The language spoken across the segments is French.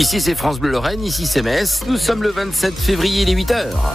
Ici c'est France Bleu Lorraine, ici c'est Metz. Nous sommes le 27 février, les 8 heures.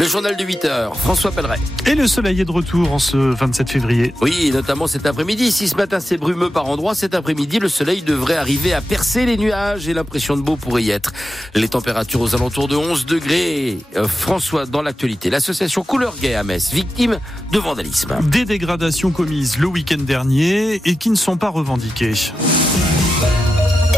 Le journal de 8 heures, François Pelleret. Et le soleil est de retour en ce 27 février. Oui, notamment cet après-midi. Si ce matin c'est brumeux par endroits, cet après-midi le soleil devrait arriver à percer les nuages et l'impression de beau pourrait y être. Les températures aux alentours de 11 degrés. Euh, François, dans l'actualité, l'association Couleur Gay à Metz, victime de vandalisme. Des dégradations commises le week-end dernier et qui ne sont pas revendiquées.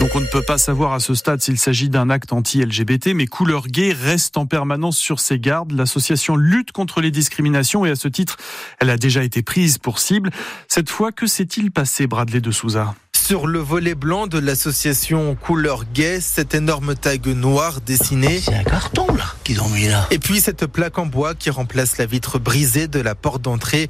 Donc on ne peut pas savoir à ce stade s'il s'agit d'un acte anti-LGBT, mais Couleur Gay reste en permanence sur ses gardes. L'association lutte contre les discriminations et à ce titre, elle a déjà été prise pour cible. Cette fois, que s'est-il passé, Bradley de Souza? Sur le volet blanc de l'association Couleur Gay, cette énorme tag noire dessinée. C'est un carton là qu'ils ont mis là. Et puis cette plaque en bois qui remplace la vitre brisée de la porte d'entrée.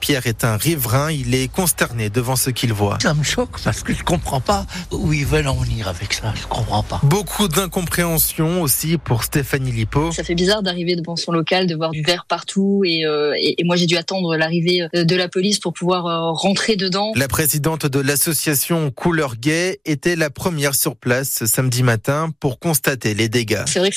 Pierre est un riverain, il est consterné devant ce qu'il voit. Ça me choque parce que je comprends pas où ils veulent en venir avec ça. Je comprends pas. Beaucoup d'incompréhension aussi pour Stéphanie Lipo. Ça fait bizarre d'arriver devant son local, de voir du verre partout et, euh, et, et moi j'ai dû attendre l'arrivée euh, de la police pour pouvoir euh, rentrer dedans. La présidente de l'association Couleur Gay était la première sur place ce samedi matin pour constater les dégâts. C'est vrai que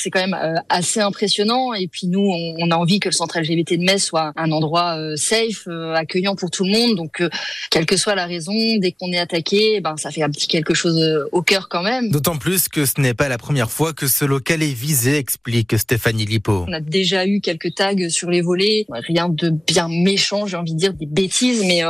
c'est quand même euh, assez impressionnant et puis nous on a envie que le centre LGBT de Metz soit un endroit euh, safe, euh, accueillant pour tout le monde. Donc quelle que soit la raison, dès qu'on est attaqué, ben ça fait un petit quelque chose au cœur quand même. D'autant plus que ce n'est pas la première fois que ce local est visé, explique Stéphanie Lipo. On a déjà eu quelques tags sur les volets, rien de bien méchant, j'ai envie de dire des bêtises, mais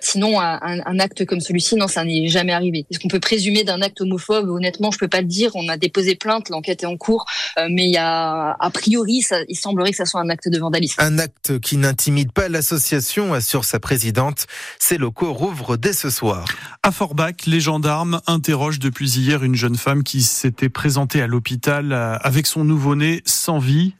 sinon un, un acte comme celui-ci, non, ça n'est jamais arrivé. Est-ce qu'on peut présumer d'un acte homophobe? Honnêtement, je peux pas le dire. On a déposé plainte, l'enquête est en cours, euh, mais il y a a priori, ça, il semblerait que ça soit un acte de vandalisme. Un acte qui n'intimide pas l'association, assure sa présidente. Ces locaux rouvrent dès ce soir. À Forbach, les gendarmes interrogent depuis hier une jeune femme qui s'était présentée à l'hôpital euh, avec son nouveau-né sans vie.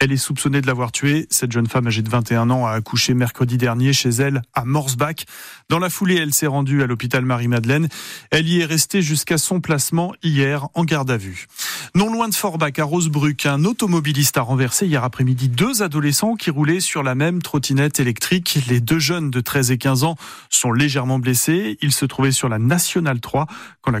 Elle est soupçonnée de l'avoir tué. Cette jeune femme âgée de 21 ans a accouché mercredi dernier chez elle à Morsbach. Dans la foulée, elle s'est rendue à l'hôpital Marie-Madeleine. Elle y est restée jusqu'à son placement hier en garde à vue. Non loin de Forbach, à Rosebruck, un automobiliste a renversé hier après-midi deux adolescents qui roulaient sur la même trottinette électrique. Les deux jeunes de 13 et 15 ans sont légèrement blessés. Ils se trouvaient sur la Nationale 3 quand la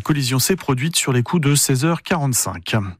collision s'est produite sur les coups de 16h45.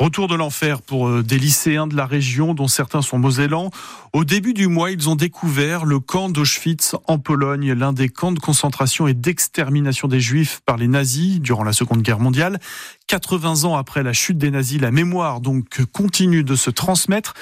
Retour de l'enfer pour euh, des lycéens de la région, dont certains sont mosellans. Au début du mois, ils ont découvert le camp d'Auschwitz en Pologne, l'un des camps de concentration et d'extermination des juifs par les nazis durant la Seconde Guerre mondiale. 80 ans après la chute des nazis, la mémoire donc continue de se transmettre.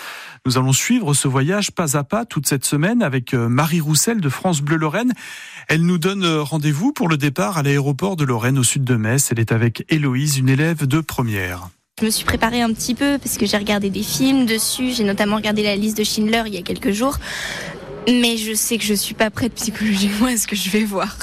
Nous allons suivre ce voyage pas à pas toute cette semaine avec euh, Marie Roussel de France Bleu Lorraine. Elle nous donne euh, rendez-vous pour le départ à l'aéroport de Lorraine au sud de Metz. Elle est avec Héloïse, une élève de première. Je me suis préparée un petit peu parce que j'ai regardé des films dessus. J'ai notamment regardé la liste de Schindler il y a quelques jours. Mais je sais que je suis pas prête psychologiquement à ce que je vais voir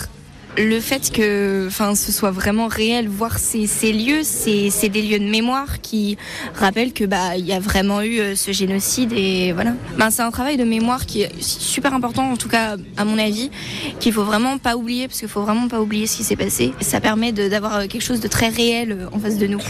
le fait que enfin ce soit vraiment réel voir ces, ces lieux c'est c'est des lieux de mémoire qui rappellent que bah il y a vraiment eu euh, ce génocide et voilà. Ben c'est un travail de mémoire qui est super important en tout cas à mon avis qu'il faut vraiment pas oublier parce qu'il faut vraiment pas oublier ce qui s'est passé. Ça permet d'avoir quelque chose de très réel euh, en face de nous.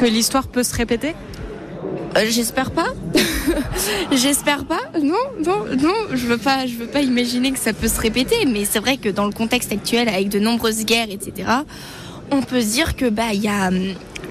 Que l'histoire peut se répéter? Euh, J'espère pas. J'espère pas. Non, non, non. Je veux pas. Je veux pas imaginer que ça peut se répéter. Mais c'est vrai que dans le contexte actuel, avec de nombreuses guerres, etc., on peut se dire que bah il y a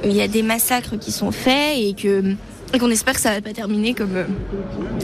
il y a des massacres qui sont faits et que qu'on espère que ça va pas terminer comme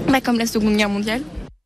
bah, comme la Seconde Guerre mondiale.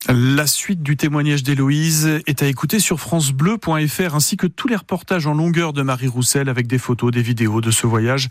La suite du témoignage d'Héloïse est à écouter sur francebleu.fr ainsi que tous les reportages en longueur de Marie Roussel avec des photos, des vidéos de ce voyage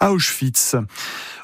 à Auschwitz.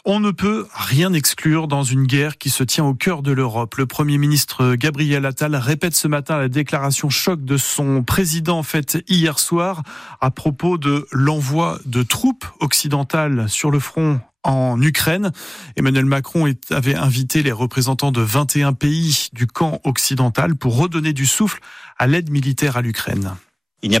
On ne peut rien exclure dans une guerre qui se tient au cœur de l'Europe. Le Premier ministre Gabriel Attal répète ce matin la déclaration choc de son président faite hier soir à propos de l'envoi de troupes occidentales sur le front en Ukraine. Emmanuel Macron avait invité les représentants de 21 pays du camp occidental pour redonner du souffle à l'aide militaire à l'Ukraine. Il n'y a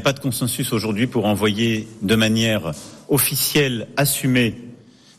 pas de consensus aujourd'hui pour envoyer de manière officielle, assumée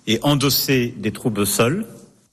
et endosser des troupes au sol,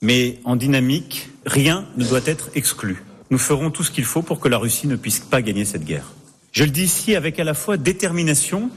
mais en dynamique, rien ne doit être exclu. Nous ferons tout ce qu'il faut pour que la Russie ne puisse pas gagner cette guerre. Je le dis ici avec à la fois détermination,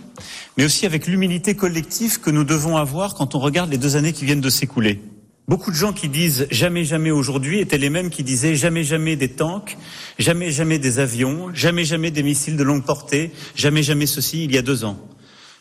mais aussi avec l'humilité collective que nous devons avoir quand on regarde les deux années qui viennent de s'écouler. Beaucoup de gens qui disent jamais jamais aujourd'hui étaient les mêmes qui disaient jamais jamais des tanks, jamais jamais des avions, jamais jamais des missiles de longue portée, jamais jamais ceci il y a deux ans.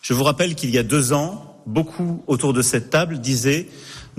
Je vous rappelle qu'il y a deux ans, beaucoup autour de cette table disaient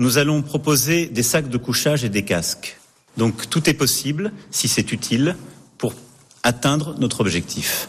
nous allons proposer des sacs de couchage et des casques. Donc tout est possible, si c'est utile, pour atteindre notre objectif.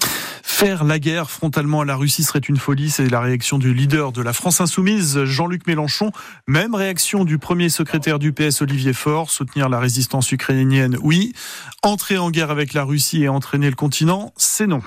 Faire la guerre frontalement à la Russie serait une folie, c'est la réaction du leader de la France insoumise, Jean-Luc Mélenchon. Même réaction du premier secrétaire du PS, Olivier Faure, soutenir la résistance ukrainienne, oui. Entrer en guerre avec la Russie et entraîner le continent, c'est non.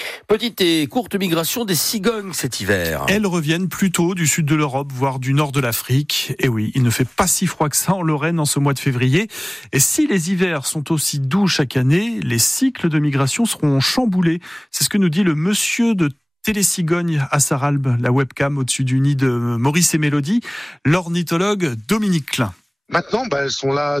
Petite et courte migration des cigognes cet hiver. Elles reviennent plutôt du sud de l'Europe, voire du nord de l'Afrique. Et oui, il ne fait pas si froid que ça en Lorraine en ce mois de février. Et si les hivers sont aussi doux chaque année, les cycles de migration seront chamboulés. C'est ce que nous dit le monsieur de Télécigogne à Saralbe, la webcam au-dessus du nid de Maurice et Mélodie, l'ornithologue Dominique Klein. Maintenant, ben, elles sont là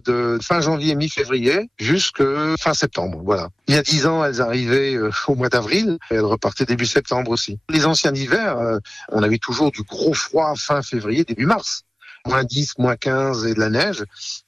de fin janvier, mi-février, jusque fin septembre. Voilà. Il y a dix ans, elles arrivaient euh, au mois d'avril, elles repartaient début septembre aussi. Les anciens hivers, euh, on avait toujours du gros froid fin février, début mars moins 10, moins 15 et de la neige,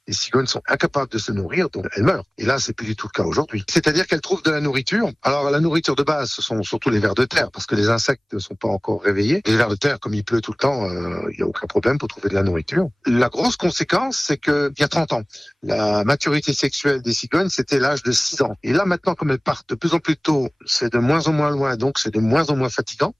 les cigognes sont incapables de se nourrir, donc elles meurent. Et là, c'est plus du tout le cas aujourd'hui. C'est-à-dire qu'elles trouvent de la nourriture. Alors, la nourriture de base, ce sont surtout les vers de terre, parce que les insectes ne sont pas encore réveillés. Les vers de terre, comme il pleut tout le temps, euh, il n'y a aucun problème pour trouver de la nourriture. La grosse conséquence, c'est qu'il y a 30 ans, la maturité sexuelle des cigognes, c'était l'âge de 6 ans. Et là, maintenant, comme elles partent de plus en plus tôt, c'est de moins en moins loin, donc c'est de moins en moins fatigant.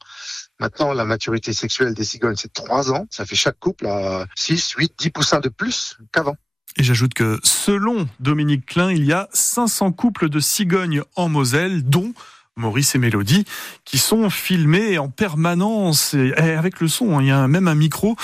Maintenant, la maturité sexuelle des cigognes, c'est 3 ans. Ça fait chaque couple à 6, 8, 10 poussins de plus qu'avant. Et j'ajoute que selon Dominique Klein, il y a 500 couples de cigognes en Moselle, dont Maurice et Mélodie, qui sont filmés en permanence et avec le son. Hein. Il y a même un micro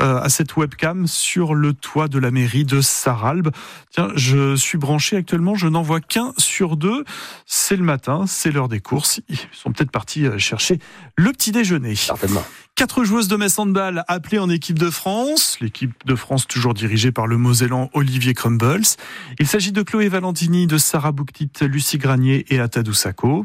euh, à cette webcam sur le toit de la mairie de Saralbe. Tiens, je suis branché actuellement, je n'en vois qu'un sur deux. C'est le matin, c'est l'heure des courses. Ils sont peut-être partis euh, chercher le petit déjeuner. Certainement. Quatre joueuses de Metz Handball appelées en équipe de France. L'équipe de France toujours dirigée par le Mosellan Olivier Crumbles. Il s'agit de Chloé Valentini, de Sarah Bouktit, Lucie Granier et Atadou Sako.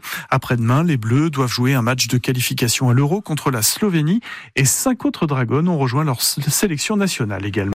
Après-demain, les Bleus doivent jouer un match de qualification à l'Euro contre la Slovénie et cinq autres Dragons ont rejoint leur sélection nationale également.